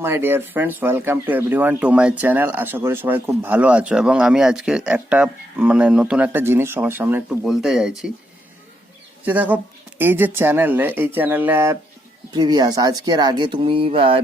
My dear friends welcome to everyone to my channel আশা করি সবাই খুব ভালো আছো। এবং আমি আজকে একটা মানে নতুন একটা জিনিস সবার সামনে একটু বলতে চাইছি। যে দেখো, এই যে চ্যানেলে এই চ্যানেলে প্রিভিয়াস আজকের আগে তুমি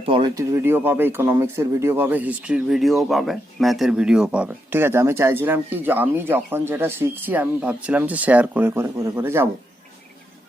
পলিটির ভিডিও পাবে ইকোনমিক্সের ভিডিও পাবে হিস্ট্রির ভিডিও পাবে ম্যাথের ভিডিও পাবে। ঠিক আছে, আমি চাইছিলাম কি আমি যখন যেটা শিখছি, আমি ভাবছিলাম যে শেয়ার করে করে করে করে যাব।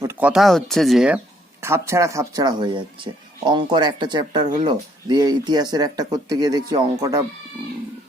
বাট কথা হচ্ছে যে, খাপছাড়া খাপছাড়া হয়ে যাচ্ছে। অঙ্কর একটা চ্যাপ্টার হলো, দিয়ে ইতিহাসের একটা করতে গিয়ে দেখছি অঙ্কটা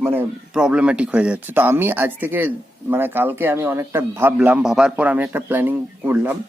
মানে প্রবলেমেটিক হয়ে যাচ্ছে। তো আমি আজ থেকে মানে কালকে আমি অনেকটা ভাবলাম, ভাবার পর আমি একটা প্ল্যানিং করলাম,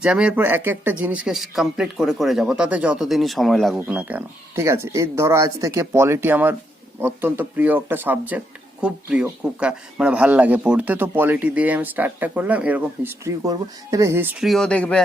যে আমি এরপর এক একটা জিনিসকে কমপ্লিট করে করে যাব, তাতে যতদিনই সময় লাগুক না কেন। ঠিক আছে? এই ধরো আজ থেকে পলিটি আমার অত্যন্ত প্রিয় একটা সাবজেক্ট খুব প্রিয়, খুব মানে ভালো লাগে পড়তে। তো পলিটি দিয়ে আমি স্টার্টটা করলাম, এরকম হিস্ট্রি করব। এবার হিস্ট্রিও দেখবে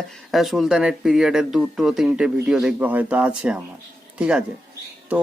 সুলতানের পিরিয়ডের দুটো, তিনটে ভিডিও দেখবে হয়তো আছে আমার, ঠিক আছে? তো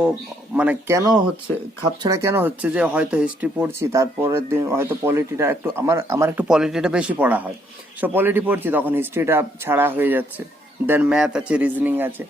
মানে কেন হচ্ছে খাপছাড়া কেন হচ্ছে যে হয়তো হিস্ট্রি পড়ছি, তারপরের দিন হয়তো পলিটিটা একটু, আমার আমার একটু পলিটিটা বেশি পড়া হয়। সো পলিটি পড়ছি, তখন হিস্ট্রিটা ছাড়া হয়ে যাচ্ছে। দেন ম্যাথ আছে রিজনিং আছে।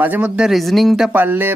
মাঝে মধ্যে রিজনিংটা পারলে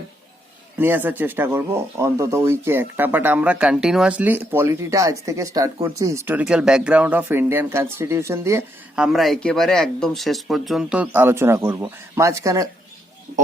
নিয়ে আসার চেষ্টা করব। অন্তত উইকে একটা। বাট আমরা কন্টিনিউয়াসলি পলিটিটা আজ থেকে স্টার্ট করছি historical background of Indian constitution দিয়ে। আমরা একেবারে একদম শেষ পর্যন্ত আলোচনা করব। মাঝখানে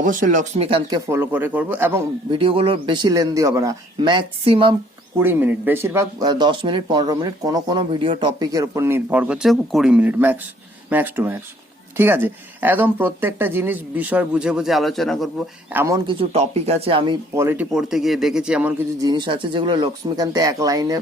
অবশ্যই লক্ষ্মীকান্তকে ফলো করে করব এবং ভিডিওগুলো বেশি লেন্দি হবে না। ম্যাক্সিমাম কুড়ি মিনিট। বেশিরভাগ দশ মিনিট, পনেরো মিনিট কোনো কোনো ভিডিও টপিকের উপর নির্ভর করছে কুড়ি minute max max to max ঠিক আছে? একদম প্রত্যেকটা জিনিস, বিষয় বুঝে বুঝে আলোচনা করব। এমন কিছু টপিক আছে, আমি পলিটি পড়তে গিয়ে দেখেছি, এমন কিছু জিনিস আছে যেগুলো লক্ষ্মীকান্তে এক লাইনে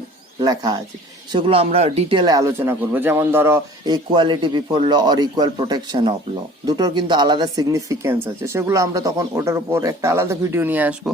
লেখা আছে। সেগুলো আমরা ডিটেলে আলোচনা করব। যেমন ধরো equality before law or equal protection of law দুটোর কিন্তু আলাদা সিগনিফিকেন্স আছে। সেগুলো আমরা তখন ওটার উপর একটা আলাদা ভিডিও নিয়ে আসব।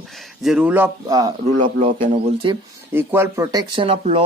যে rule of rule of law কেন বলছি? ইকুয়াল প্রোটেকশন অফ ল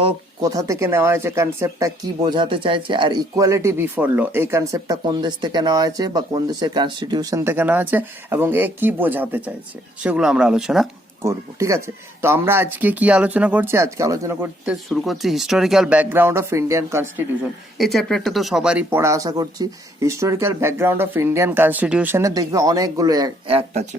কোথা থেকে নেওয়া হয়েছে কনসেপ্টটা কি বোঝাতে চাইছে? আর ইকুয়ালিটি বিফোর ল এই কনসেপ্টটা কোন দেশ থেকে নেওয়া হয়েছে বা কোন দেশের কনস্টিটিউশন থেকে নেওয়া হয়েছে এবং এ কি বোঝাতে চাইছে? সেগুলো আমরা আলোচনা করব, ঠিক আছে? তো আমরা আজকে কি আলোচনা করছি? আজকে আলোচনা করতে শুরু করছি historical background of Indian constitution এই চ্যাপ্টারটা তো সবারই পড়া আশা করছি। হিস্টোরিক্যাল ব্যাকগ্রাউন্ড অফ ইন্ডিয়ান কনস্টিটিউশনে দেখবে অনেকগুলো অ্যাক্ট আছে,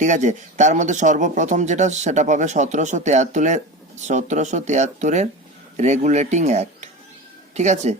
ঠিক আছে? তার মধ্যে সর্বপ্রথম যেটা, সেটা পাবে সতেরোশো তেয়াত্তরের সতেরোশো তেয়াত্তরের রেগুলেটিং অ্যাক্ট। ঠিক আছে?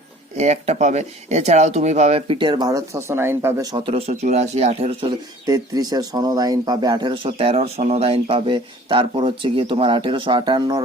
এই একটা পাবে। এছাড়াও তুমি পাবে পিটের ভারত শাসন আইন পাবে সতেরোশো চুরাশি, আঠেরোশো তেত্রিশের সনদ আইন পাবে, আঠেরোশো তেরোর সনদ আইন পাবে। তারপর হচ্ছে গিয়ে তোমার আঠেরোশো আটান্নর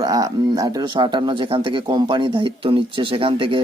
আঠেরোশো আটান্ন যেখান থেকে কোম্পানি দায়িত্ব নিচ্ছে, সেখান থেকে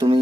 তুমি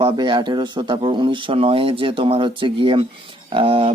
পাবে আঠেরোশো, তারপর উনিশশো নয়ে যে তোমার হচ্ছে গিয়ে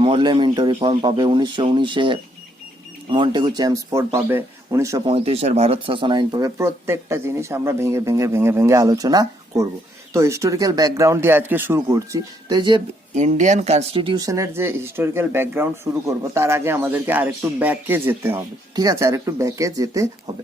মোরলে মিন্টো রিফর্ম পাবে, উনিশশো উনিশে মন্টেগু চ্যাম্পসফোর্ড পাবে। উনিশশো পঁয়ত্রিশের ভারত শাসন আইন পাবে প্রত্যেকটা জিনিস আমরা ভেঙে ভেঙে ভেঙে ভেঙে আলোচনা করব। তো হিস্টোরিক্যাল ব্যাকগ্রাউন্ড দিয়ে আজকে শুরু করছি। তো এই যে ইন্ডিয়ান কনস্টিটিউশনের যে হিস্টোরিক্যাল ব্যাকগ্রাউন্ড শুরু করব, তার আগে আমাদেরকে আরেকটু ব্যাকে যেতে হবে। ঠিক আছে? আরেকটু ব্যাকে যেতে হবে।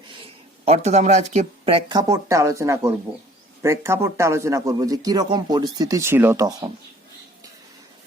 অর্থাৎ আমরা আজকে প্রেক্ষাপটটা আলোচনা করব। প্রেক্ষাপটটা আলোচনা করব যে কি রকম পরিস্থিতি ছিল তখন।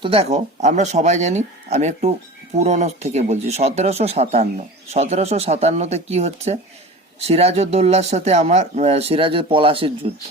তো দেখো, আমরা সবাই জানি, আমি একটু পুরনো থেকে বলছি, সতেরোশো সাতান্ন। সতেরোশো সাতান্নতে কি হচ্ছে? সিরাজউদ্দৌল্লার সাথে আমার সিরাজ পলাশির যুদ্ধ।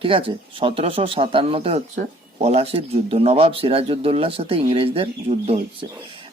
ঠিক আছে? সতেরোশো সাতান্নতে হচ্ছে পলাশির যুদ্ধ। নবাব সিরাজউদ্দৌল্লার সাথে ইংরেজদের যুদ্ধ হচ্ছে।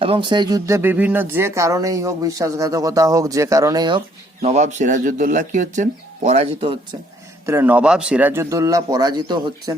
এবং সেই যুদ্ধে বিভিন্ন, যে কারণেই হোক, বিশ্বাসঘাতকতা হোক, যে কারণেই হোক, নবাব সিরাজউদ্দৌল্লা কি হচ্ছেন? পরাজিত হচ্ছেন। তাহলে নবাব সিরাজউদ্দৌল্লা পরাজিত হচ্ছেন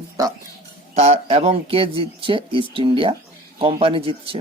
তা, এবং কে জিতছে? ইস্ট ইন্ডিয়া কোম্পানি জিতছে।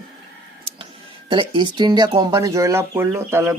তাহলে ইস্ট ইন্ডিয়া কোম্পানি জয়লাভ করল, তাহলে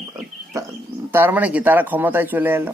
তার মানে কি? তারা ক্ষমতায় চলে এলো।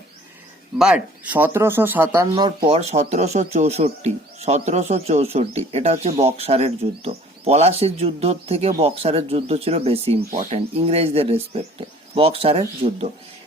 বাট সতেরোশো সাতান্নর পর সতেরোশো চৌষট্টি সতেরোশো চৌষট্টি, এটা হচ্ছে বক্সারের যুদ্ধ। পলাশির যুদ্ধ থেকে বক্সারের যুদ্ধ ছিল বেশি ইম্পর্টেন্ট ইংরেজদের রেসপেক্টে বক্সারের যুদ্ধ।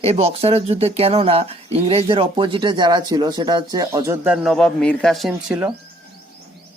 এই বক্সারের যুদ্ধে কেন না ইংরেজদের অপোজিটে যারা ছিল, সেটা হচ্ছে অযোধ্যার নবাব মীর কাসিম ছিল।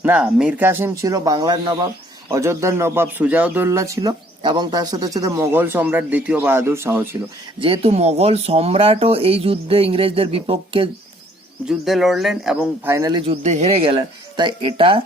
না, মীর কাসিম ছিল বাংলার নবাব, অযোধ্যার নবাব সুজাউদ্দৌল্লা ছিল। এবং তার সাথে সাথে মোগল সম্রাট দ্বিতীয় বাহাদুর শাহ ছিল। যেহেতু মোগল সম্রাটও এই যুদ্ধে ইংরেজদের বিপক্ষে যুদ্ধে লড়লেন এবং ফাইনালি যুদ্ধে হেরে গেলেন, তাই এটা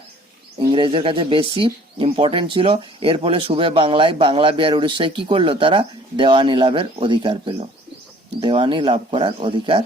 ইংরেজের কাছে বেশি ইম্পর্টেন্ট ছিল। এর ফলে সুবে বাংলায় বাংলা বিহার উড়িষ্যায় কি করল তারা? দেওয়ানি লাভের অধিকার পেল। দেওয়ানি লাভ করার অধিকার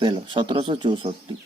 পেল। সতেরোশো চৌষট্টি।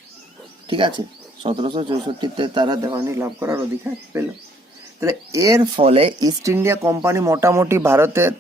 ঠিক আছে? সতেরোশো চৌষট্টিতে তারা দেওয়ানি লাভ করার অধিকার পেল। তাহলে এর ফলে ইস্ট ইন্ডিয়া কোম্পানি মোটামুটি ভারতের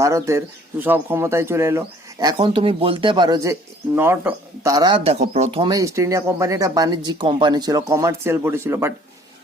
ভারতের সব ক্ষমতায় চলে এলো। এখন তুমি বলতে পারো যে নট তারা দেখো, প্রথমে ইস্ট ইন্ডিয়া কোম্পানি একটা বাণিজ্যিক কোম্পানি ছিল কমার্শিয়াল বডি ছিল বাট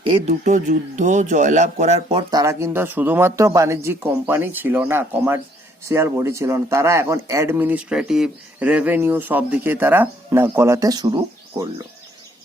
এই দুটো যুদ্ধ জয়লাভ করার পর তারা কিন্তু শুধুমাত্র বাণিজ্যিক কোম্পানি ছিল না কমার্শিয়াল বডি ছিল না। তারা এখন অ্যাডমিনিস্ট্রেটিভ রেভিনিউ সব দিকে তারা না গলাতে শুরু করল।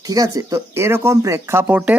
ঠিক আছে? তো এরকম প্রেক্ষাপটে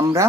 আমরা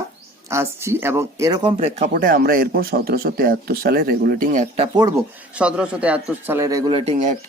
আসছি এবং এরকম প্রেক্ষাপটে আমরা এরপর সতেরোশো তেহাত্তর সালের রেগুলেটিং অ্যাক্টটা পড়ব। সতেরোশো তেহাত্তর সালের রেগুলেটিং অ্যাক্ট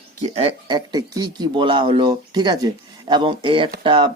অ্যাক্টে কি কি বলা হলো, ঠিক আছে? এবং এই একটা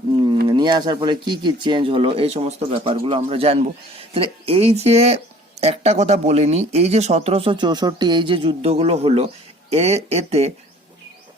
নিয়ে আসার ফলে কি কি চেঞ্জ হলো, এই সমস্ত ব্যাপারগুলো আমরা জানব। তাহলে এই যে একটা কথা বলিনি এই যে সতেরোশো চৌষট্টি এই যে যুদ্ধগুলো হলো, এ, এতে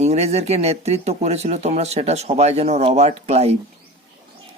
ইংরেজদেরকে নেতৃত্ব করেছিল তোমরা সেটা সবাই যেন রবার্ট ক্লাইভ।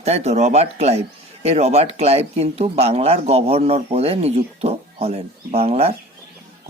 তাই তো? Robert Clive. এই রবার্ট ক্লাইভ কিন্তু বাংলার গভর্নর পদে নিযুক্ত হলেন। বাংলার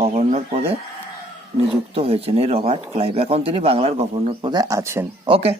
গভর্নর পদে নিযুক্ত হয়েছেন এই রবার্ট ক্লাইভ। এখন তিনি বাংলার গভর্নর পদে আছেন। ওকে?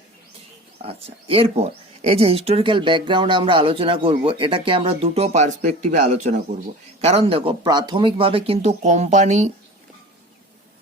আচ্ছা এরপর এই যে হিস্টোরিক্যাল ব্যাকগ্রাউন্ড আমরা আলোচনা করব, এটাকে আমরা দুটো পার্সপেক্টিভে আলোচনা করব। কারণ দেখো, প্রাথমিকভাবে কিন্তু কোম্পানি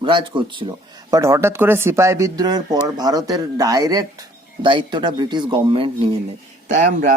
রাজ করছিল। বাট হঠাৎ করে সিপাহি বিদ্রোহের পর ভারতের ডাইরেক্ট দায়িত্বটা ব্রিটিশ গভর্নমেন্ট নিয়ে নেয়। তাই আমরা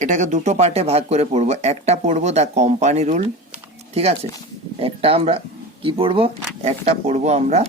এটাকে দুটো পার্টে ভাগ করে পড়ব। একটা পড়ব দ্য কোম্পানি রুল ঠিক আছে? একটা আমরা কি পড়ব? একটা পড়ব আমরা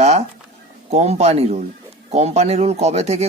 the company rule company rule কবে থেকে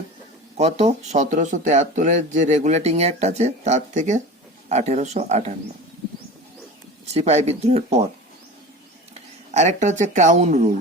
কত? সতেরোশো তেয়াত্তরের যে রেগুলেটিং অ্যাক্ট আছে, তার থেকে আঠেরোশো আটান্ন। সিপাহি বিদ্রোহের পর। আরেকটা হচ্ছে ক্রাউন রুল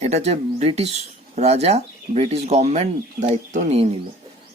এটা হচ্ছে ব্রিটিশ রাজা, ব্রিটিশ গভর্নমেন্ট দায়িত্ব নিয়ে নিল।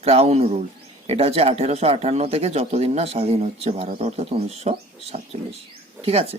ক্রাউন রুল এটা হচ্ছে আঠেরোশো আটান্ন থেকে যতদিন না স্বাধীন হচ্ছে ভারত, অর্থাৎ উনিশশো সাতচল্লিশ। ঠিক আছে?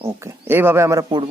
ওকে এইভাবে আমরা পড়ব।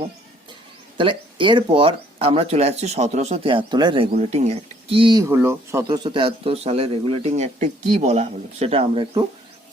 তাহলে এরপর আমরা চলে আসছি সতেরোশো তিয়াত্তরের রেগুলেটিং অ্যাক্ট কি হলো? সতেরোশো তিয়াত্তর সালের রেগুলেটিং অ্যাক্টে কি বলা হলো? সেটা আমরা একটু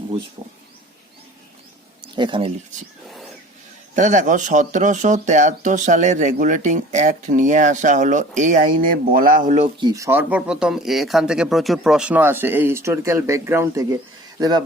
বুঝব। এখানে লিখছি। তাহলে দেখো, সতেরোশো তেয়াত্তর সালের রেগুলেটিং অ্যাক্ট নিয়ে আসা হলো। এই আইনে বলা হলো কি? সর্বপ্রথম এখান থেকে প্রচুর প্রশ্ন আসে এই হিস্টোরিক্যাল ব্যাকগ্রাউন্ড থেকে।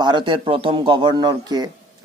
ভারতের প্রথম গভর্নরকে,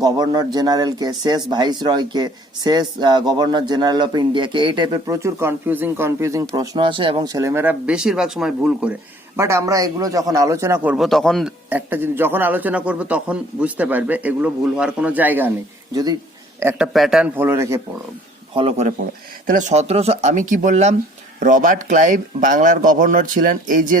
গভর্নর জেনারেলকে, শেষ ভাইস রয়কে শেষ গভর্নর জেনারেল অফ ইন্ডিয়াকে, এই টাইপের প্রচুর কনফিউজিং কনফিউজিং প্রশ্ন আসে এবং ছেলেমেয়েরা বেশিরভাগ সময় ভুল করে। বাট আমরা এগুলো যখন আলোচনা করব, তখন একটা জিনিস, যখন আলোচনা করব, তখন বুঝতে পারবে এগুলো ভুল হওয়ার কোনো জায়গা নেই। যদি একটা প্যাটার্ন ফলো রেখে পড়ো ফলো করে পড়ো। তাহলে সতেরোশো, আমি কি বললাম? রবার্ট ক্লাইভ বাংলার গভর্নর ছিলেন। এই যে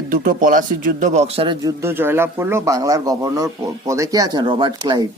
দুটো পলাশির যুদ্ধ, বক্সারের যুদ্ধ জয়লাভ করল, বাংলার গভর্নর পদে কে আছেন? Robert Clive.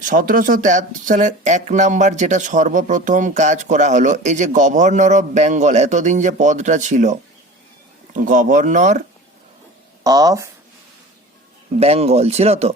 সতেরোশো তেহাত্তর সালের এক নাম্বার যেটা সর্বপ্রথম কাজ করা হলো, এই যে গভর্নর অফ বেঙ্গল, এতদিন যে পদটা ছিল, গভর্নর অফ বেঙ্গল, ছিল তো?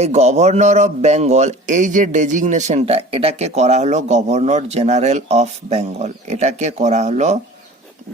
এই গভর্নর অফ বেঙ্গল, এই যে ডেজিগনেশনটা, এটাকে করা হলো গভর্নর জেনারেল অফ বেঙ্গল। এটাকে করা হলো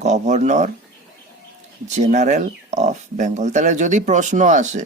গভর্নর জেনারেল অফ বেঙ্গল। তাহলে যদি প্রশ্ন আসে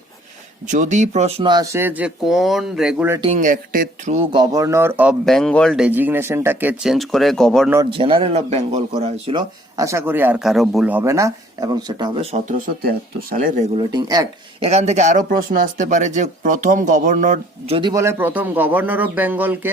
যদি প্রশ্ন আসে যে কোন রেগুলেটিং অ্যাক্টের থ্রু গভর্নর অফ বেঙ্গল ডেজিগনেশনটাকে চেঞ্জ করে গভর্নর জেনারেল অফ বেঙ্গল করা হয়েছিল, আশা করি আর কারও ভুল হবে না, এবং সেটা হবে সতেরোশো তিয়াত্তর সালের রেগুলেটিং অ্যাক্ট। এখান থেকে আরও প্রশ্ন আসতে পারে যে প্রথম গভর্নর, যদি বলে প্রথম গভর্নর অফ বেঙ্গলকে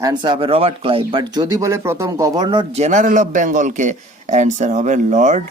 অ্যান্সার হবে রবার্ট ক্লাইভ বাট যদি বলে প্রথম গভর্নর জেনারেল অফ বেঙ্গলকে অ্যান্সার হবে লর্ড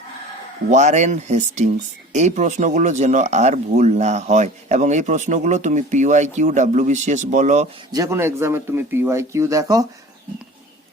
ওয়ারেন হেস্টিংস। এই প্রশ্নগুলো যেন আর ভুল না হয়। এবং এই প্রশ্নগুলো তুমি পিওয়াই কিউ ডাব্লিউবিসিএস বলো যে কোনো এক্সামে তুমি পিওয়াই কিউ দেখো,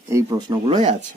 এই প্রশ্নগুলোই আছে।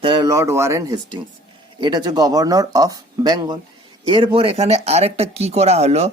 তাহলে লর্ড ওয়ারেন হেস্টিংস এটা হচ্ছে গভর্নর অফ বেঙ্গল এরপর এখানে আরেকটা কি করা হলো?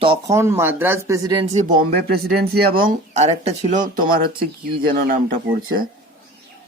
তখন মাদ্রাজ প্রেসিডেন্সি বোম্বে প্রেসিডেন্সি এবং আরেকটা ছিল, তোমার হচ্ছে কি যেন নামটা পড়ছে?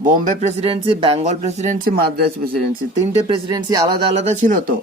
Bombay presidency, Bengal presidency Madras presidency, তিনটে প্রেসিডেন্সি আলাদা আলাদা ছিল তো।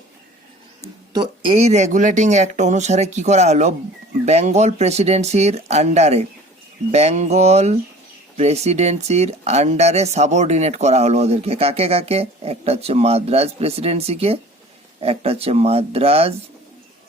তো এই রেগুলেটিং অ্যাক্ট অনুসারে কি করা হলো? বেঙ্গল প্রেসিডেন্সির আন্ডারে, বেঙ্গল প্রেসিডেন্সির আন্ডারে সাবঅর্ডিনেট করা হলো ওদেরকে। কাকে কাকে? একটা হচ্ছে মাদ্রাজ প্রেসিডেন্সিকে, একটা হচ্ছে মাদ্রাজ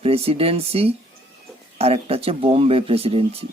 প্রেসিডেন্সি, আর একটা হচ্ছে Bombay presidency.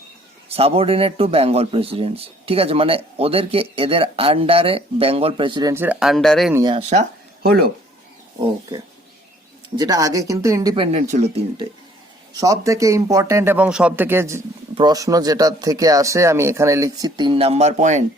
Subordinate to Bengal presidency ঠিক আছে মানে ওদেরকে এদের আন্ডারে বেঙ্গল প্রেসিডেন্সির আন্ডারে নিয়ে আসা হলো। ওকে যেটা আগে কিন্তু ইন্ডিপেন্ডেন্ট ছিল তিনটে। সব থেকে ইম্পর্টেন্ট এবং সব থেকে প্রশ্ন যেটা থেকে আসে, আমি এখানে লিখছি তিন নাম্বার পয়েন্ট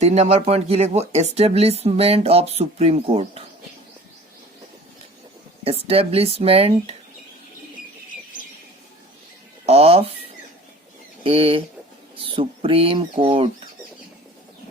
তিন নাম্বার পয়েন্ট কি লিখব? Establishment of supreme court establishment of a supreme court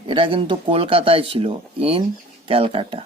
এটা কিন্তু কলকাতায় ছিল ইন ক্যালকাটা।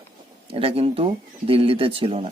এটা কিন্তু দিল্লিতে ছিল না।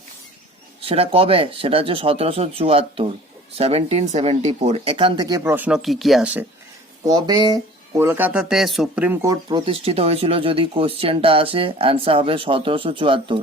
সেটা কবে? সেটা হচ্ছে সতেরোশো চুয়াত্তর সেভেন্টিন সেভেন্টি ফোর এখান থেকে প্রশ্ন কি কি আসে? কবে কলকাতাতে সুপ্রিম কোর্ট প্রতিষ্ঠিত হয়েছিল যদি কোশ্চেনটা আসে? অ্যান্সার হবে সতেরোশো চুয়াত্তর।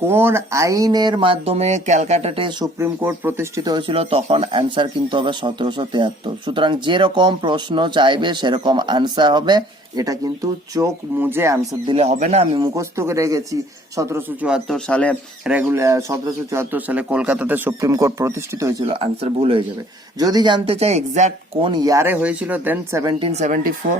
কোন আইনের মাধ্যমে ক্যালকাটাতে সুপ্রিম কোর্ট প্রতিষ্ঠিত হয়েছিল, তখন অ্যান্সার কিন্তু হবে সতেরোশো তিয়াত্তর সুতরাং যেরকম প্রশ্ন চাইবে, সেরকম আনসার হবে। এটা কিন্তু চোখ মুজে আনসার দিলে হবে না। আমি মুখস্থ করে রেখেছি, সতেরোশো চুয়াত্তর সালে রেগুলার সতেরোশো চুয়াত্তর সালে কলকাতাতে সুপ্রিম কোর্ট প্রতিষ্ঠিত হয়েছিল আনসার ভুল হয়ে যাবে। যদি জানতে চাই এক্সাক্ট কোন ইয়ারে হয়েছিল then seventeen seventy four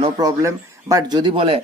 no problem but যদি বলে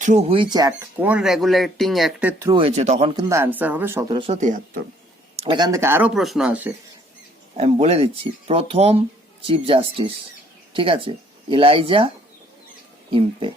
থ্রু হুইচ অ্যাক্ট কোন রেগুলেটিং অ্যাক্টের থ্রু হয়েছে, তখন কিন্তু আনসার হবে সতেরোশো তিয়াত্তর। এখান থেকে আরও প্রশ্ন আসে। আমি বলে দিচ্ছি, প্রথম চিফ জাস্টিস ঠিক আছে? ইলাইজা ইম্পে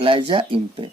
এলাইজা ইম্পে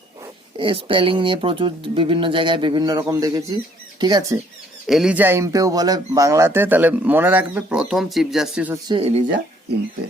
এই স্পেলিং নিয়ে প্রচুর বিভিন্ন জায়গায় বিভিন্ন রকম দেখেছি, ঠিক আছে? এলিজা ইম্পেও বলে বাংলাতে, তাহলে মনে রাখবে প্রথম চিফ জাস্টিস হচ্ছে এলিজা ইম্পে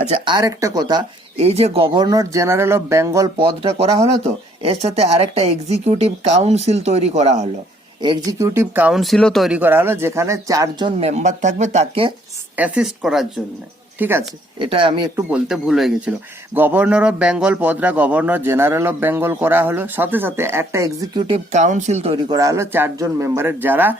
আচ্ছা আর একটা কথা এই যে গভর্নর জেনারেল অফ বেঙ্গল পদটা করা হলো তো, এর সাথে আরেকটা এক্সিকিউটিভ কাউন্সিল তৈরি করা হলো। এক্সিকিউটিভ কাউন্সিলও তৈরি করা হলো, যেখানে চারজন মেম্বার থাকবে তাকে অ্যাসিস্ট করার জন্য। ঠিক আছে? এটা আমি একটু বলতে ভুল হয়ে গেছিল। গভর্নর অফ বেঙ্গল পদটা গভর্নর জেনারেল অফ বেঙ্গল করা হলো, সাথে সাথে একটা এক্সিকিউটিভ কাউন্সিল তৈরি করা হলো, চারজন মেম্বারের যারা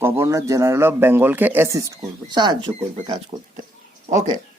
গভর্নর জেনারেল অফ বেঙ্গলকে অ্যাসিস্ট করবে, সাহায্য করবে কাজ করতে। ওকে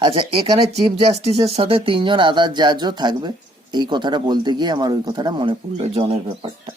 আচ্ছা এখানে চিফ জাস্টিসের সাথে তিনজন আদার জাজও থাকবে। এই কথাটা বলতে গিয়ে আমার ওই কথাটা মনে পড়ল, জনের ব্যাপারটা।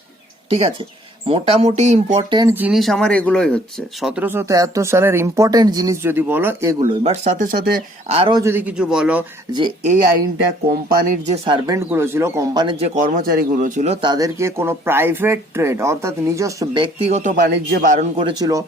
ঠিক আছে? মোটামুটি ইম্পর্টেন্ট জিনিস আমার এগুলোই হচ্ছে। সতেরোশো তেহাত্তর সালের ইম্পর্টেন্ট জিনিস যদি বলো, এগুলোই। বাট সাথে সাথে আরও যদি কিছু বলো, যে এই আইনটা কোম্পানির যে সার্ভেন্টগুলো ছিল কোম্পানির যে কর্মচারীগুলো ছিল, তাদেরকে কোনো প্রাইভেট ট্রেড অর্থাৎ নিজস্ব ব্যক্তিগত বাণিজ্যে বারণ করেছিল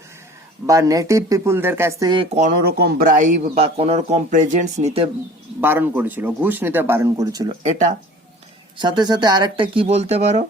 বা নেটিভ পিপুলদের কাছ থেকে কোনো রকম ব্রাইব বা কোনো রকম প্রেজেন্টস নিতে বারণ করেছিল, ঘুষ নিতে বারণ করেছিল। এটা সাথে সাথে আরেকটা কি বলতে পারো?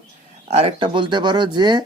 আরেকটা বলতে পারো যে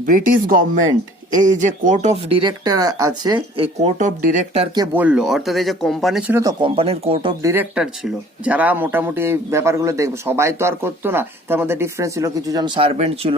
ব্রিটিশ গভর্নমেন্ট এই যে কোর্ট অফ ডিরেক্টর আছে, এই কোর্ট অফ ডিরেক্টরকে বলল, অর্থাৎ এই যে কোম্পানি ছিল তো কোম্পানির কোর্ট অফ ডিরেক্টর ছিল। যারা মোটামুটি এই ব্যাপারগুলো দেখবে, সবাই তো আর করতো না। তার মধ্যে ডিফারেন্স ছিল কিছু জন সার্ভেন্ট ছিল,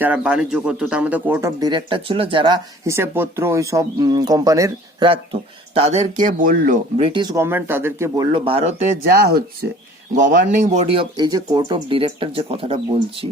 যারা বাণিজ্য করতো, তার মধ্যে কোর্ট অফ ডিরেক্টর ছিল, যারা হিসেবপত্র ওই সব কোম্পানির রাখতো। তাদেরকে বলল, ব্রিটিশ গভর্নমেন্ট তাদেরকে বলল, ভারতে যা হচ্ছে গভর্নিং বডি অফ এই যে কোর্ট অফ ডিরেক্টর যে কথাটা বলছি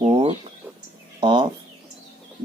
কোর্ট অফ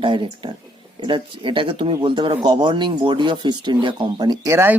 ডাইরেক্টর এটা এটাকে তুমি বলতে পারো governing body of East India company এরাই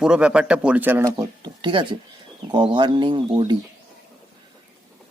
পুরো ব্যাপারটা পরিচালনা করতো, ঠিক আছে? Governing body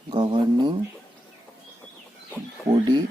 governing body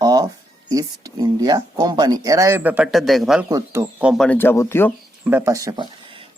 of East India company এরা এই ব্যাপারটা দেখভাল করতো কোম্পানির যাবতীয় ব্যাপার স্যাপার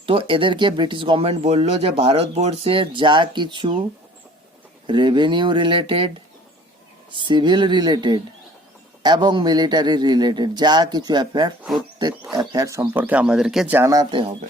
তো এদেরকে ব্রিটিশ গভর্নমেন্ট বলল যে, ভারতবর্ষের যা কিছু রেভিনিউ রিলেটেড সিভিল রিলেটেড এবং মিলিটারি রিলেটেড যা কিছু অ্যাফেয়ার প্রত্যেক অ্যাফেয়ার সম্পর্কে আমাদেরকে জানাতে হবে।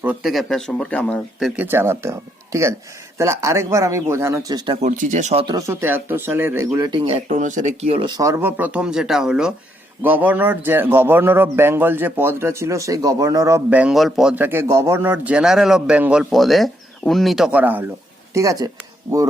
প্রত্যেক অ্যাফেয়ার সম্পর্কে আমাদেরকে জানাতে হবে। ঠিক আছে? তাহলে আরেকবার আমি বোঝানোর চেষ্টা করছি যে সতেরোশো তেয়াত্তর সালের রেগুলেটিং অ্যাক্ট অনুসারে কি হলো? সর্বপ্রথম যেটা হলো গভর্নর গভর্নর অফ বেঙ্গল যে পদটা ছিল, সেই গভর্নর অফ বেঙ্গল পদটাকে গভর্নর জেনারেল অফ বেঙ্গল পদে উন্নীত করা হলো। ঠিক আছে?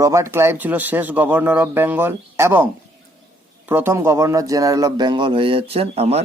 রবার্ট ক্লাইভ ছিল শেষ গভর্নর অফ বেঙ্গল এবং প্রথম গভর্নর জেনারেল অফ বেঙ্গল হয়ে যাচ্ছেন আমার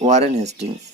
ওয়ারেন হেস্টিংস।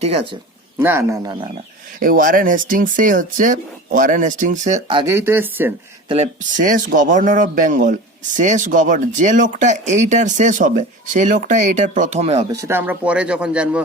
ঠিক আছে? না না না না না। এই ওয়ারেন হেস্টিংসেই হচ্ছে, ওয়ারেন হেস্টিংসের আগেই তো এসছেন। তাহলে শেষ গভর্নর অফ বেঙ্গল, শেষ গভর্নর যে লোকটা এইটার শেষ হবে, সেই লোকটা এইটার প্রথমে হবে। সেটা আমরা পরে যখন জানব,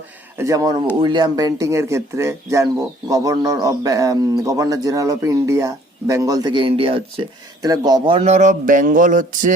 যেমন উইলিয়াম বেন্টিং এর ক্ষেত্রে জানব, governor of governor general of India, Bengal থেকে ইন্ডিয়া হচ্ছে। তাহলে গভর্নর অফ বেঙ্গল হচ্ছে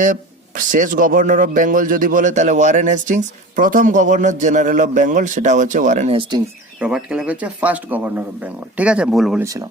শেষ গভর্নর অফ বেঙ্গল যদি বলে, তাহলে ওয়ারেন হেস্টিংস, প্রথম গভর্নর জেনারেল অফ বেঙ্গল, সেটা হচ্ছে ওয়ারেন হেস্টিংস। রবার্ট ক্লাইভ হচ্ছে ফার্স্ট গভর্নর অফ বেঙ্গল। ঠিক আছে? ভুল বলেছিলাম।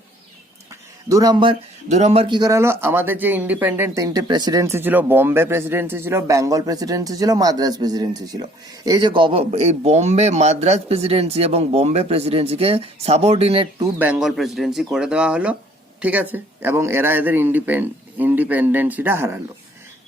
দু নম্বর দু নম্বর কী করা হলো আমাদের যে ইন্ডিপেন্ডেন্ট তিনটে প্রেসিডেন্সি ছিল বম্বে প্রেসিডেন্সি ছিল বেঙ্গল প্রেসিডেন্সি ছিল মাদ্রাজ প্রেসিডেন্সি ছিল। এই যে গভ- এই বম্বে মাদ্রাজ প্রেসিডেন্সি এবং বম্বে প্রেসিডেন্সিকে সাবঅর্ডিনেট টু বেঙ্গল প্রেসিডেন্সি করে দেওয়া হলো। ঠিক আছে? এবং এরা এদের ইন্ডিপেন্ড ইন্ডিপেন্ডেন্সিটা হারালো।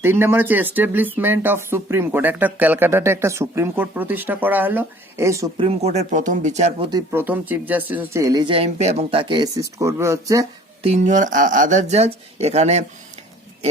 তিন নম্বর হচ্ছে এস্টাবলিশমেন্ট অফ সুপ্রিম কোর্ট একটা ক্যালকাটাতে একটা সুপ্রিম কোর্ট প্রতিষ্ঠা করা হলো। এই সুপ্রিম কোর্টের প্রথম বিচারপতি, প্রথম চিফ জাস্টিস হচ্ছে এলিজা এমপি এবং তাকে অ্যাসিস্ট করবে হচ্ছে তিনজন আদার জাজ এখানে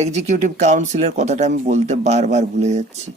এক্সিকিউটিভ কাউন্সিলের কথাটা আমি বলতে বারবার ভুলে যাচ্ছি।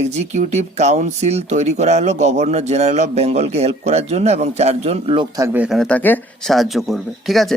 এক্সিকিউটিভ কাউন্সিল তৈরি করা হলো গভর্নর জেনারেল অফ বেঙ্গলকে হেল্প করার জন্য এবং চারজন লোক থাকবে এখানে তাকে সাহায্য করবে। ঠিক আছে?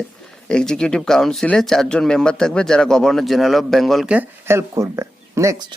এক্সিকিউটিভ কাউন্সিলে চারজন মেম্বার থাকবে যারা গভর্নর জেনারেল অফ বেঙ্গলকে হেল্প করবে। নেক্সট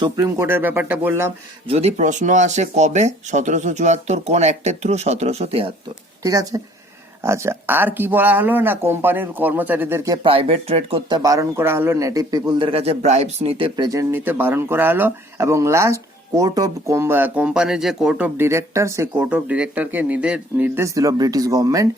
সুপ্রিম কোর্টের ব্যাপারটা বললাম। যদি প্রশ্ন আসে কবে? সতেরোশো চুয়াত্তর কোন অ্যাক্টের থ্রু সতেরোশো তিয়াত্তর। ঠিক আছে? আচ্ছা আর কি বলা হলো? না কোম্পানির কর্মচারীদেরকে প্রাইভেট ট্রেড করতে বারণ করা হলো নেটিভ পিপুলদের কাছে ব্রাইবস নিতে প্রেজেন্ট নিতে বারণ করা হলো, এবং লাস্ট কোর্ট অফ কোম্পানির যে কোর্ট অফ ডিরেক্টর সেই কোর্ট অফ ডিরেক্টরকে নির্দেশ দিল ব্রিটিশ গভর্নমেন্ট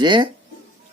যে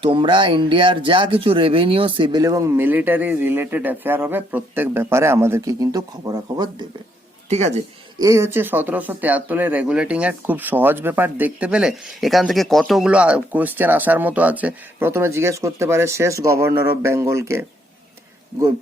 তোমরা ইন্ডিয়ার যা কিছু রেভিনিউ সিভিল এবং মিলিটারি রিলেটেড অ্যাফেয়ার হবে, প্রত্যেক ব্যাপারে আমাদেরকে কিন্তু খবরাখবর দেবে। ঠিক আছে? এই হচ্ছে সতেরোশো তিয়াত্তরের রেগুলেটিং অ্যাক্ট খুব সহজ ব্যাপার, দেখতে পেলে এখান থেকে কতগুলো কোয়েশ্চেন আসার মতো আছে। প্রথমে জিজ্ঞেস করতে পারে শেষ গভর্নর অফ বেঙ্গলকে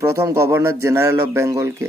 প্রথম গভর্নর জেনারেল অফ বেঙ্গলকে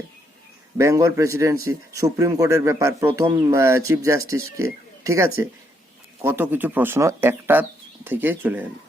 বেঙ্গল প্রেসিডেন্সি সুপ্রিম কোর্টের ব্যাপার, প্রথম চিফ জাস্টিসকে ঠিক আছে? কত কিছু প্রশ্ন একটা থেকে চলে এলো।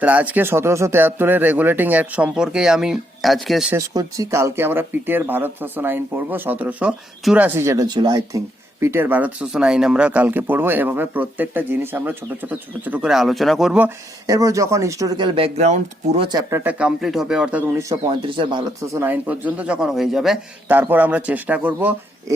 তাহলে আজকে সতেরোশো তেয়াত্তরের রেগুলেটিং অ্যাক্ট সম্পর্কেই আমি আজকে শেষ করছি। কালকে আমরা পিটের ভারত শাসন আইন পড়ব, সতেরোশো চুরাশি যেটা ছিল আই থিঙ্ক পিটের ভারত শাসন আইন আমরা কালকে পড়ব, এভাবে প্রত্যেকটা জিনিস আমরা ছোট ছোট ছোট ছোট করে আলোচনা করব। এরপর যখন হিস্টোরিক্যাল ব্যাকগ্রাউন্ড পুরো চ্যাপ্টারটা কমপ্লিট হবে, অর্থাৎ উনিশশো পঁয়ত্রিশের ভারত শাসন আইন পর্যন্ত যখন হয়ে যাবে, তারপর আমরা চেষ্টা করব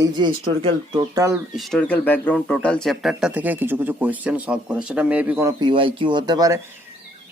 এই যে historical total historical background total চ্যাপ্টারটা থেকে কিছু কিছু কোয়েশ্চেন সলভ করা সেটা মেবি কোনো পিওয়াই কিউ হতে পারে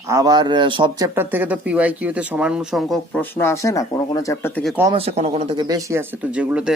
আবার সব চ্যাপ্টার থেকে তো পিওয়াই কিউতে সমান সংখ্যক প্রশ্ন আসে না। কোনো কোনো চ্যাপ্টার থেকে কম আসে, কোনো কোনো থেকে বেশি আসে। তো যেগুলোতে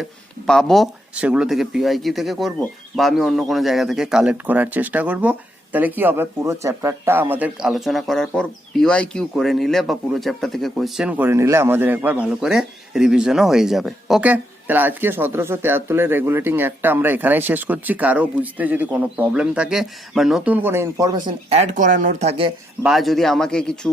পাবো, সেগুলো থেকে পিওয়াই কিউ থেকে করব বা আমি অন্য কোনো জায়গা থেকে কালেক্ট করার চেষ্টা করব। তাহলে কি হবে? পুরো চ্যাপ্টারটা আমাদের আলোচনা করার পর পিওয়াই কিউ করে নিলে বা পুরো চ্যাপ্টার থেকে কোয়েশ্চেন করে নিলে আমাদের একবার ভালো করে রিভিশনও হয়ে যাবে। ওকে তাহলে আজকে সতেরোশো তেয়াত্তরের রেগুলেটিং একটা আমরা এখানেই শেষ করছি। কারও বুঝতে যদি কোনো প্রবলেম থাকে বা নতুন কোনো ইনফরমেশন অ্যাড করানোর থাকে বা যদি আমাকে কিছু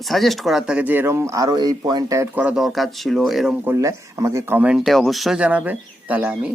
সাজেস্ট করার থাকে যে এরম আরও এই পয়েন্ট অ্যাড করা দরকার ছিল, এরম করলে আমাকে কমেন্টে অবশ্যই জানাবে। তাহলে আমি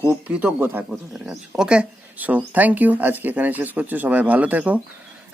খুব কৃতজ্ঞ থাকব তোদের কাছে। ওকে সো থ্যাংক ইউ আজকে এখানে শেষ করছি। সবাই ভালো থেকো।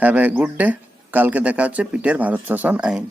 হ্যাভ এ গুড ডে কালকে দেখা হচ্ছে পিটের ভারত শাসন আইন।